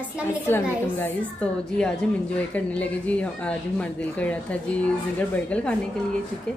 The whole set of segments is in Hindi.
असलम गाइस तो जी आज हम इंजॉय करने लगे जी आज हमारा दिल कर रहा था जी जिंगर बर्गर खाने के लिए ठीक है?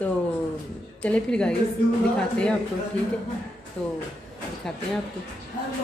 तो चले फिर गाइस दिखाते हैं आपको ठीक है? तो दिखाते हैं आपको।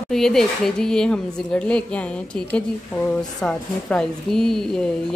तो ये देख ले जी ये हम जिंगर लेके आए हैं ठीक है जी? और साथ में फ्राइज़ भी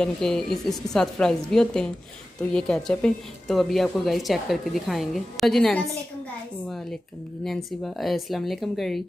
यानी कि इस इसके साथ फ्राइज़ भी होते हैं। तो ये कैचअप है। तो अभी आपको गाइस चेक करके दिखाएँगे। तो जी नैन्सी वालेकुम जी नैन्सी अस्सलाम वालेकुम करी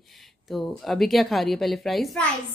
तो अभी क्या खा रही है पहले फ्राइज फ्राइज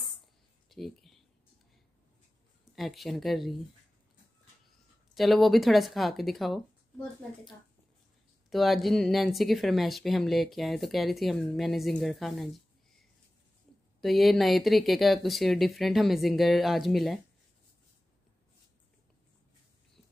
ठीक है। एक्शन कर रही है। चलो वो भी थोड़ा सा खा के दिखाओ। बहुत मज़े का। तो आज नैन्सी की फरमाइश पे हम लेके आए। तो कह रही थी हम मैंने जिंगर खाना है जी। तो ये नए तरीके का कुछ डिफरेंट हमें जिंगर आज मिला है।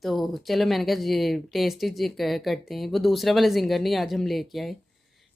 तो चलो मैंने कहा ये टेस्ट ही करते हैं। वो दूसरा वाला जिंगर नहीं आज हम लेके आए।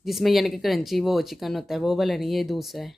जिसमें यानी कि क्रंची वो चिकन होता है वो वाला नहीं ये दूसरा है।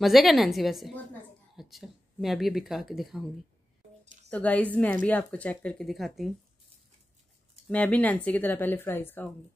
मज़े का नैन्सी वैसे? बहुत अच्छा मैं अभी अभी खा के दिखाऊँगी। तो गाइज़ मैं भी आपको चेक करके दिखाती हूँ। मैं भी नैन्सी की तरह पहले फ्राइज खाऊँगी।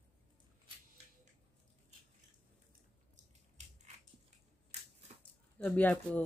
अभी आपको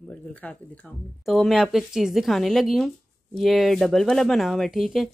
बर्गर खा के दिखाऊँगी। तो मैं आपको एक चीज़ दिखाने लगी हूँ। ये डबल वाला बना हुआ है ठीक है?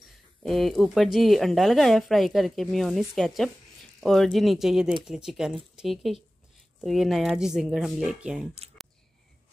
ऊपर जी अंडा लगाया फ्राई करके म्योनिस केचप और जी नीचे ये देख ले चिकन है ठीक है? तो ये नया जी जिंगर हम लेके आए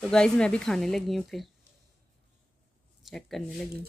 तो गाइज़ मैं भी खाने लगी हूँ फिर। चेक करने लगी हूँ।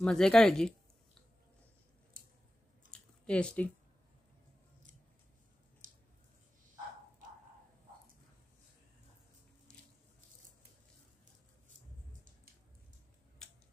मज़े का है जी। टेस्टी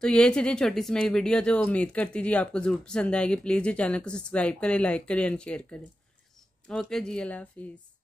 तो ये थी जी छोटी सी मेरी वीडियो तो उम्मीद करती जी आपको ज़रूर पसंद आएगी। प्लीज़ जी चैनल को सब्सक्राइब करें लाइक करें एंड शेयर करें। ओके जी अल्लाह हाफिज़